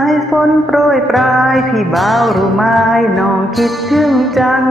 ายฝนโปรยปลาย พี่บ่าวรู้ไหมน้องคิดถึงจัง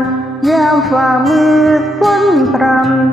ยามฝ่ามือฝนพร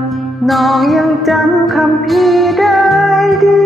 ำน้องยังจำคำพี่ได้ดี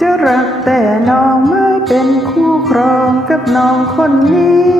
จะรักแต่น้องไม่เป็นคู่ครองกับน้องคนนี้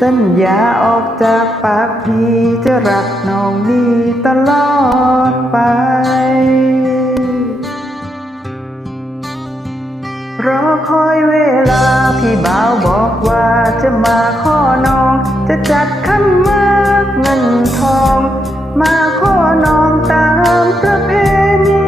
สัญญาออกจากปากพี่จะรักน้องนี้ตลอดไป รอคอยเวลาพี่บ่าวบอกว่าจะมาข้อน้อง จะจัดขันมากเงินทอง มาข้อน้องตามประเพณี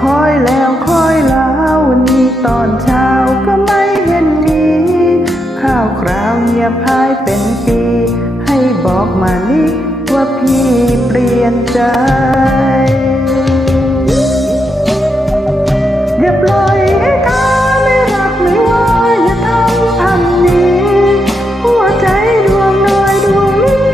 คอยแล้วคอยเล่าวันนี้ตอนเช้าก็ไม่เห็นมีข้าวคราวเงียบหายเป็นปี ให้บอกมานี่ว่าพี่เปลี่ยนใจ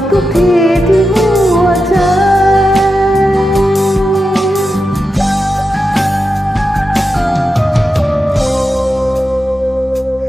ดทุกทีที่หัวใจ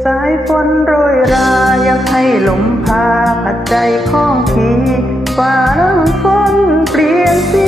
สายฝนโรยราอยากให้ลมพาผัดใจของพี่ฟ้ารังฝนเปลี่ยนสี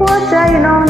หัวใจน้อง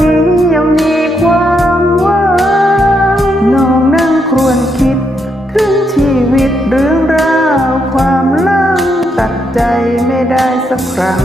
นี้ยัง ใจไม่ได้สักครั้ง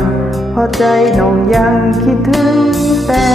เพราะใจน้องยังคิดถึงแต่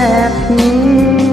พี่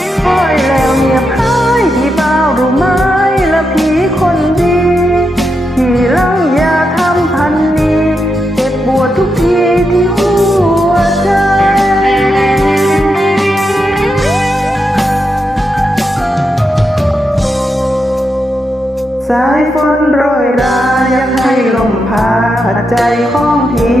ายฝนโรยราอยากให้ลมพาพัดใจของพี่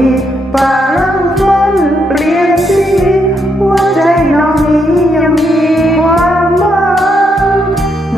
ฝ่าลังฝนเปลี่ยนสีหัวใจน้องนี้ยังมีความหวัง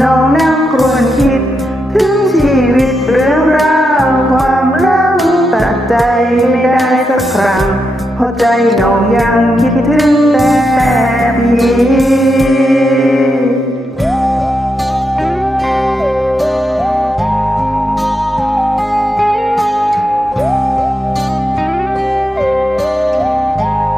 น้องนั่งครวญคิด ถึงชีวิตเรื่องราวความลังตัดใจไม่ได้สักครั้งเพราะใจน้องยังคิดถึงแต่พี่